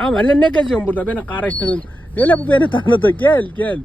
Ama lan ne geziyorsun burada? Beni karıştırdın. Hele bu beni tanıdı. Gel gel.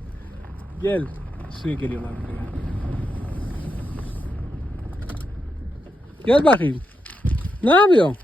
Gel. Suya geliyorlar buraya. Gel bakayım. Ne yapıyorsun?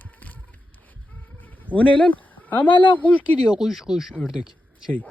O ne lan? Ama lan kuş gidiyor. Kuş kuş. Ördek. Şey.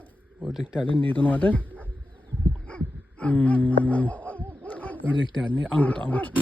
Ördek lan. Neydi onun adı? Hmm. Ördek. Ne? Angut angut.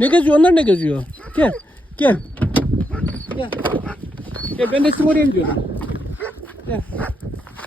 Ne geziyor? Onlar ne geziyor? Gel. Gel. Gel. Gel ben de sizin oraya gidiyorum. Gel.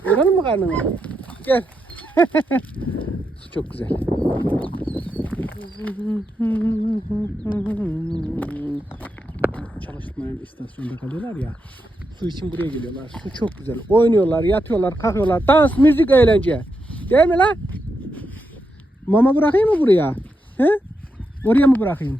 Doyuralım mı karnını? Gel. Su çok güzel. Çalıştırmayan istasyonda kalıyorlar ya. Su için buraya geliyorlar. Su çok güzel. Oynuyorlar, yatıyorlar, kalkıyorlar. Dans, müzik, eğlence. Değil mi lan? Mama bırakayım mı buraya? He? Oraya mı bırakayım?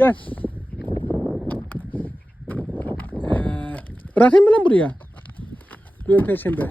Gel. Ee, bırakayım mı lan buraya? Bugün perşembe.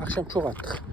Akşam çok attık.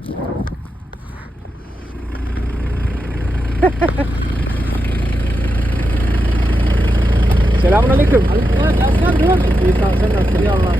Selamun aleyküm. Evet, Yasin abi ne oldu? İyi sağ ol, sen nasılsın? İyi Allah.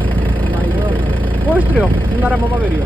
Boş duruyor. Bunlara mama veriyor.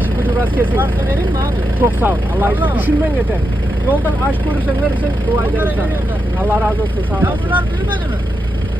İşi gücü rast kesin. Varsa vereyim mi abi? Çok sağ ol. Allah için Vallahi. düşünmen yeter. Yoldan aç görürsen verirsen dua sana. zaten. Allah razı olsun sağ olasın. Yavrular büyümedi mi?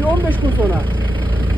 Bir 15 gün sonra.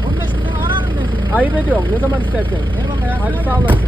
15 bin lira ararım ben seni. Ayıp ediyorum. Ne zaman istersen. Yasin Hadi sağ olasın.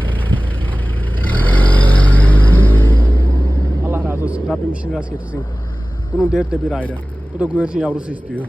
Allah razı olsun. Rabbim işini rast getirsin. Bunun derdi de bir ayrı. Bu da güvercin yavrusu istiyor.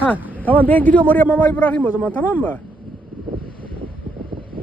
Ha, tamam ben gidiyorum oraya mamayı bırakayım o zaman tamam mı?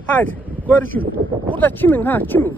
Haydi görüşürüz. Burada çimin ha çimin.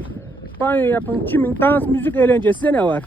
Banyo yapın çimin dans müzik eğlence size ne var?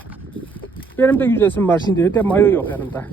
Benim de yüzesim var şimdi de mayo yok yanımda.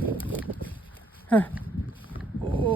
Heh. Oo,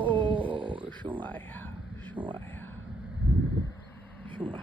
şuna ya. Şuna ya. Tamam mı?